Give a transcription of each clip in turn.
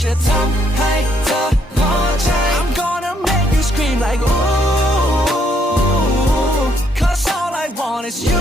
I'm gonna make you scream like ooh, cause all I want is you.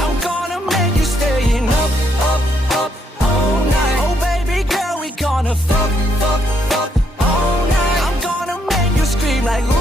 I'm gonna make you staying up, up, up all night. Oh baby girl, we gonna fuck, fuck, fuck all night. I'm gonna make you scream like ooh,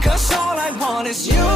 cause all I want is you.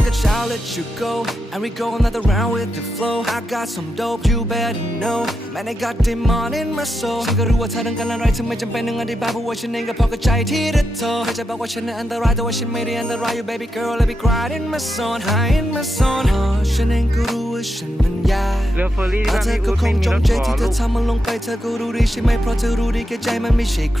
ไม่นานแล้วมันก็เช้า let you go and we go another round with the flow I got some dope you better know man I got demon in my soul ฉันก็รู้ว่าเธอต้องการอะไรเธอไม่จำเป็นต้องอธิบายเพราะว่าฉันเองก็พอเข้าใจที่เธอโทรเธอจะบอกว่าฉันนั้นอันตรายแต่ว่าฉันไม่ได้อันตราย you baby girl let me cry in my zone high in my zone อ๋อฉันเองก็รู้ว่าฉันมันยากเรือเฟอร์รี่ที่ถ้าบ้านเธอพี่ก็อู๊ดคไม่งมีจรงถใจขอที่เธลูอก ทำมันลงไปเธอก็รู้ดีใช่ไหมเพราะเธอรู้ดีแก่ใจมันไม่ใช่ค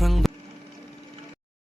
รั้ง